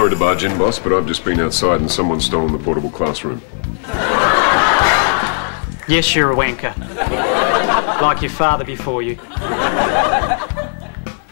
Sorry to barge in, boss, but I've just been outside and someone's stolen the portable classroom. Yes, you're a wanker. like your father before you. I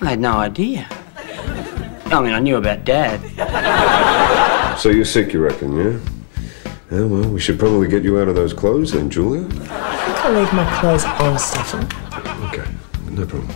had no idea. I mean, I knew about Dad. So you're sick, you reckon, yeah? Yeah, well, we should probably get you out of those clothes then, Julia. I think I'll leave my clothes on, Stefan. Okay, no problem.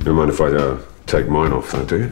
Don't mind if I uh, take mine off, though, do you?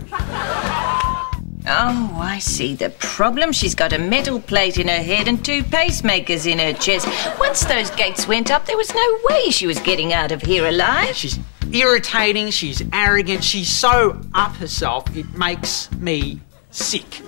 Oh, I see the problem. She's got a metal plate in her head and two pacemakers in her chest. Once those gates went up, there was no way she was getting out of here alive. She's irritating, she's arrogant, she's so up herself, it makes me sick.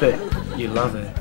But you love her.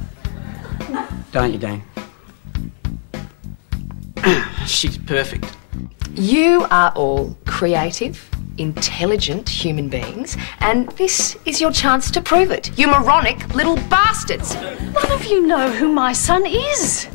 Don't you, Dane? She's perfect. You are all creative, intelligent human beings, and this is your chance to prove it. You moronic little bastards. None of you know who my son is.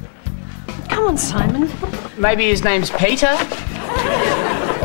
Come on, Simon. Maybe his name's Peter.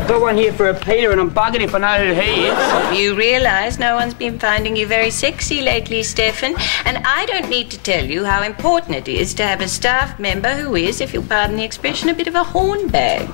Got one here for a Peter, and I'm bugging if I know who he is. You realise no one's been finding you very sexy lately, Stefan. And I don't need to tell you how important it is to have a staff member who is, if you'll pardon the expression, a bit of a hornbag.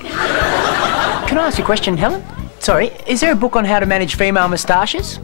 Can I ask you a question, Helen? Sorry, is there a book on how to manage female moustaches?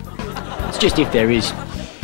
It's just if there is,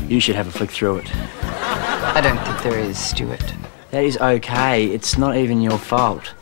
you should have a flick through it. I don't think there is, Stuart. That is okay. It's not even your fault.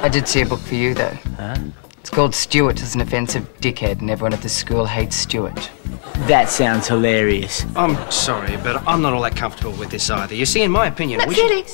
I did see a book for you, though. Huh? It's called Stuart is an offensive dickhead, and everyone at the school hates Stuart. That sounds hilarious. I'm sorry, but I'm not all that comfortable with this either. You see, in my opinion, But we should...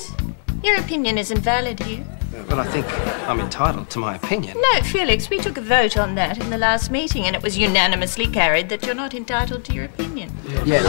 Your opinion isn't valid here. Well, I think I'm entitled to my opinion. No, Felix, we took a vote on that in the last meeting, and it was unanimously carried that you're not entitled to your opinion. Yes.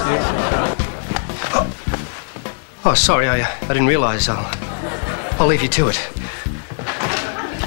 Oh, oh sorry, I, I didn't realise. I'll, I'll leave you to it.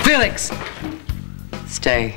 Felix! Stay.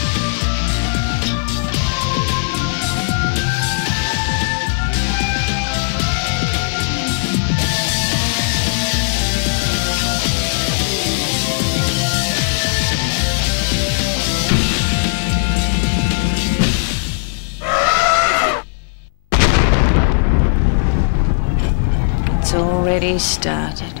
It's already started.